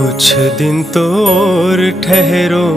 कुछ दिन तो और ठहरो,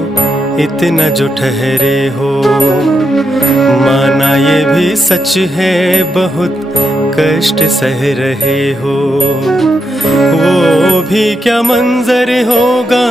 इतना जो ठहरे हो। माना ये भी सच है, बहुत कष्ट सह रहे हो। वो भी क्या मंजर होगा?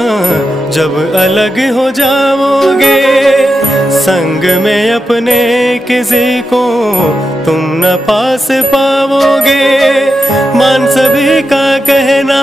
जब अलग हो जाओगे, संग में अपने किसी को तुम न पास पाओगे। मान सभी का कहना,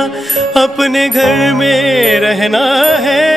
अपने घर में रहना है।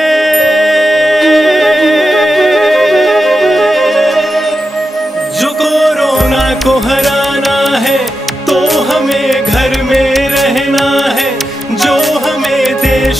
जो कोरोना को हराना है तो हमें घर में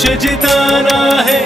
देश जिताना है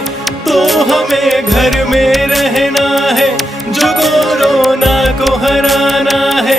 तो हमें घर में रहना है। जो कोरोना को हराना है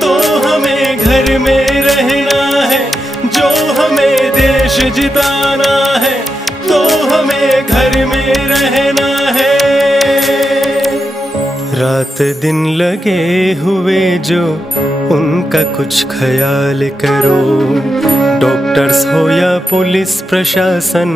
तो हमें घर में रहना है। जो हमें देश जिताना है तो हमें घर में रहना है। रात दिन लगे हुए जो, उनका कुछ ख्याल करो। डॉक्टर्स हो या पुलिस प्रशासन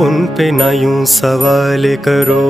उन पे ना यूँ सवाल करो।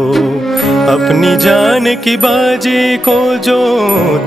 अपनी जान की बाजी को जो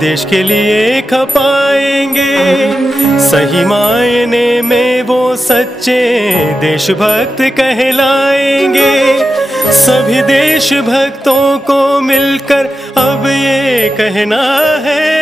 देश के लिए खपाएँगे, सही मायने में वो सच्चे देशभक्त कहलाएँगे। सभी देशभक्तों को मिलकर अब ये कहना है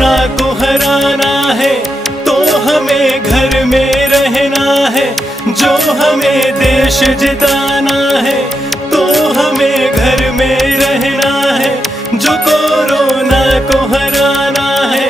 कोरोना को हराना है तो हमें घर में रहना है। जो हमें देश जिताना है तो हमें घर में रहना है। जो कोरोना को हराना है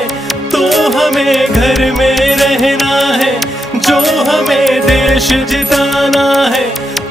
तो हमें घर में रहना है। जो हमें देश जिताना है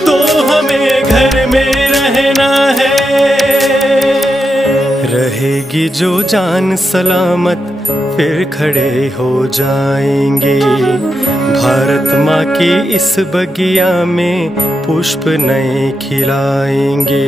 तो हमें घर में रहना है रहेगी जो जान सलामत, फिर खड़े हो जाएँगे। भारत माँ की इस बगिया में पुष्प नए खिलाएँगे।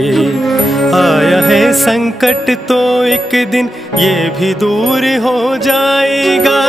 आया है संकट तो एक दिन ये भी दूर हो जाएगा।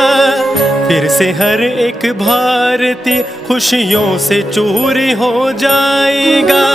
फिर से हर एक भारतीय खुशियों से चूर हो जाएगा।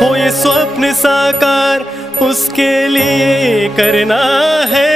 हो ये स्वप्न साकार उसके लिए करना है।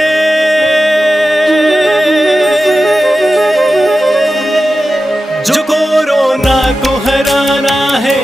जो कोरोना को हराना है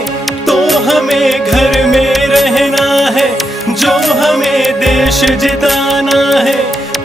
तो हमें घर में रहना है। जो हमें देश जिताना है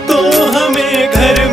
तो हमें घर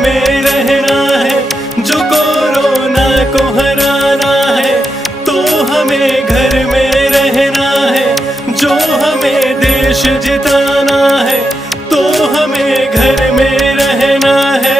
घर में रहना है।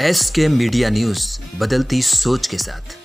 एस के मीडिया न्यूज़ बदलती सोच के साथ।